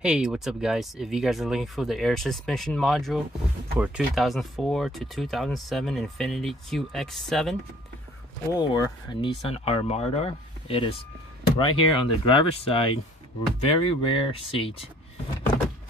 Hey, what's up guys? If you guys are looking for the air suspension module for 2004 to 2007 Infiniti QX7 or a Nissan Armada, it is right here on the driver's side, very rare seat.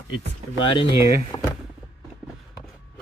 It's right in here.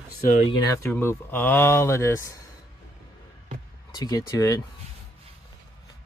So you're gonna have to remove all of this to get to it.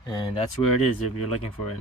And that's where it is if you're looking for it.